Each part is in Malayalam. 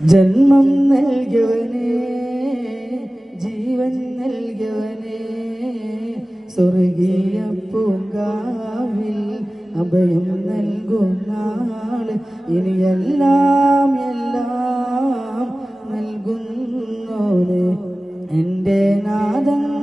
ജന്മം നൽകിയവനെ ജീവൻ നൽകിയവനെ സ്വർഗീയ പൂങ്കാവിൽ അഭയം നൽകും ഇനി ഇനിയെല്ലാം എല്ലാം നൽകുന്നോനെ എന്റെ നാദങ്ങളെല്ലാം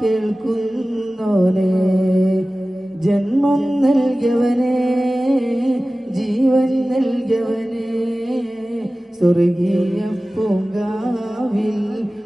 കേൾക്കുന്നോനെ ജന്മം നൽകിയവനെ ജീവൻ നൽകവനെ. സ്വർഗീയ പൂങ്കാവിൽ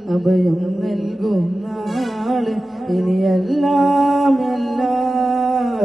അഭയം നൽകും നാൾ. ഇനിയെല്ലാം എല്ലാം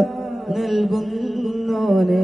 നൽകുന്നോനെ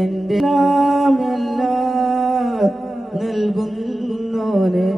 എന്റെ എല്ലാം എല്ലാം നൽകുന്നോനെ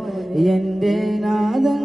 എന്റെ നാദങ്ങളെല്ലാം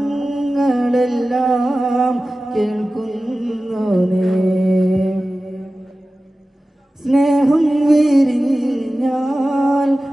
കേൾക്കുന്നോനെ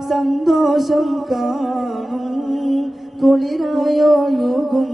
സന്തോഷം കാണും കുളിരായൊഴുകും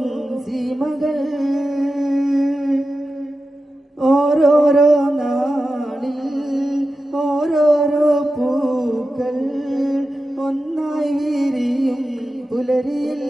സീമകൾ ഓരോരോ നാളിൽ ഓരോരോ പൂക്കൾ ഒന്നായി വിരിയും പുലരിയിൽ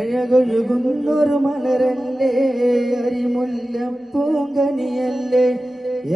അഴകൊഴുകുന്നൊരു മലരല്ലേ അരിമുല്ല പൂങ്കനിയല്ലേ.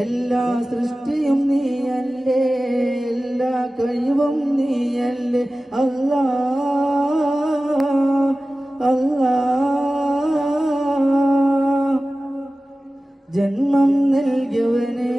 എല്ലാ സൃഷ്ടിയും നീയല്ലേ എല്ലാ കഴിവും നീയല്ലേ. അല്ലാ അല്ലാ ജന്മം നൽകിയവനെ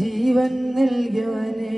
ജീവൻ നൽകിയവനെ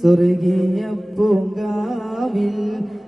സ്വർഗീയ പൂങ്കാവിൽ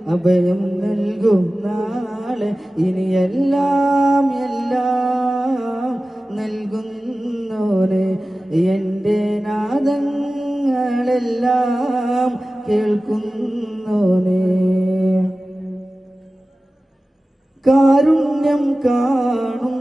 അഭയം നൽകും നാളെ. ഇനിയെല്ലാം എല്ലാം നൽകുന്നോനെ. എന്റെ നാദങ്ങളെല്ലാം കേൾക്കുന്നോനെ. കാരുണ്യം കാണും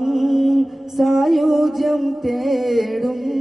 സായോജ്യം തേടും.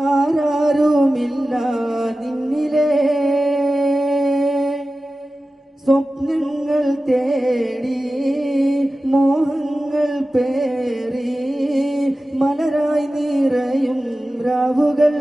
ആരാരുമില്ല സ്വപ്നങ്ങൾ തേടി മോഹങ്ങൾ പേറി മലരായി നിറയും രാവുകൾ.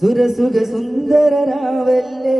സുരസുഖ സുന്ദരരാവല്ലേ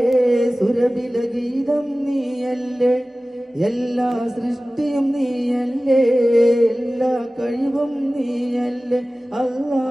സുരബില ഗീതം നീയല്ലേ എല്ലാ സൃഷ്ടിയും നീയല്ലേ എല്ലാ കഴിവും നീയല്ലേ അല്ലാ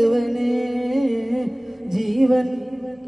നൽകിയവനെ ജീവൻ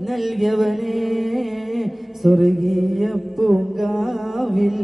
നൽകിയവനെ സ്വർഗീയ പൂങ്കാവിൽ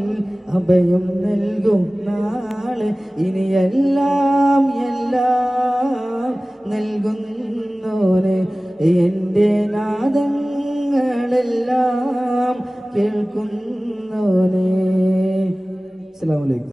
അഭയം നൽകും നാളെ. ഇനിയെല്ലാം എല്ലാം നൽകുന്നോനെ എന്റെ നാദങ്ങളെല്ലാം കേൾക്കുന്നോനെ അസ്സാം അലൈക്കും.